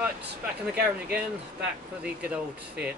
Right, back in the garage again, back with the good old Fiat.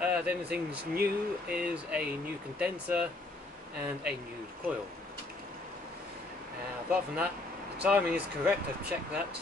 Uh, the only things new is a new condenser and a new coil. Uh, apart from that, the timing is correct, I've checked that.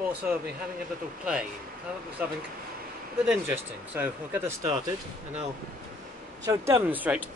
Also, I've been having a little play. With something a bit interesting, so we'll get us started and I'll shall demonstrate.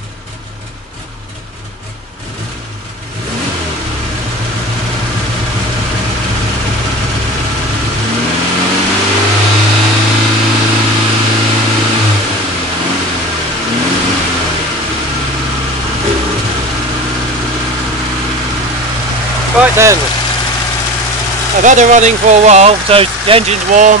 I've had it running for a while, so the engine's warm,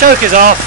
choke is off.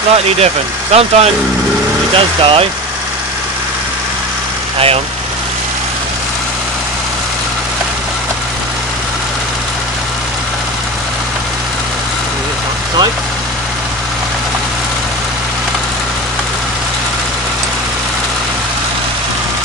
Slightly different. Sometimes it does die. Hang on. Tight.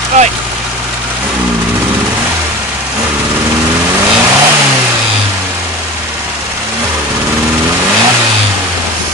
Right.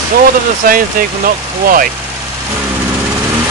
Sort of the same thing, but not quite.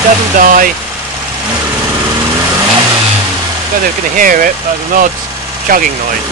Doesn't die. Don't know if you can hear it, but an odd chugging noise.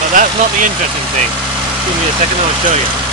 But that's not the interesting thing. Give me a second, I'll show you.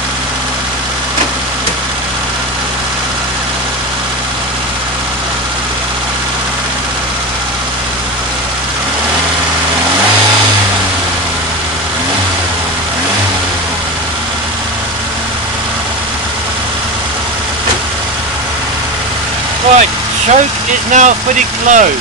Right, choke is now fully closed.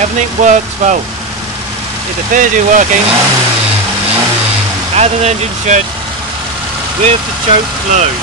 Everything works well. It appears to be working as an engine should with the choke closed.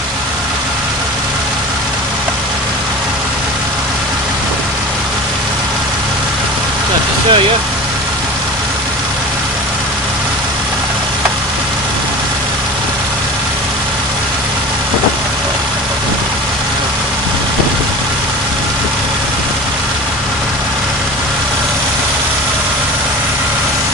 Just to show you,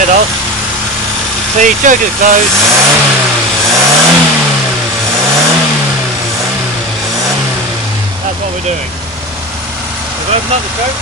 The off. See, choke is closed. That's what we're doing. We've opened up the choke.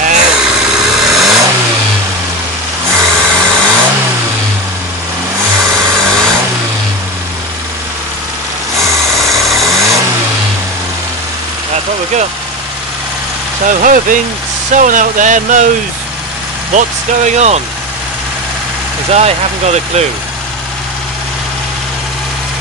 And That's what we've got. So I'm hoping someone out there knows what's going on. Because I haven't got a clue.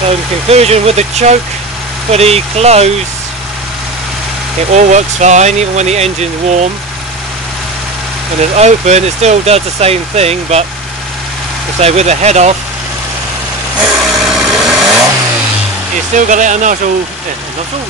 So in conclusion with the choke fully closed, it all works fine even when the engine's warm. When it's open it still does the same thing but say with the head off you still got an initial,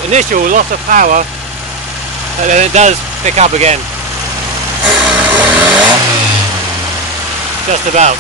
initial, loss of power, but then it does pick up again. Just about.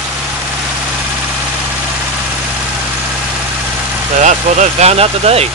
So that's what I've found out today.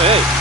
Hey.